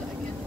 like it.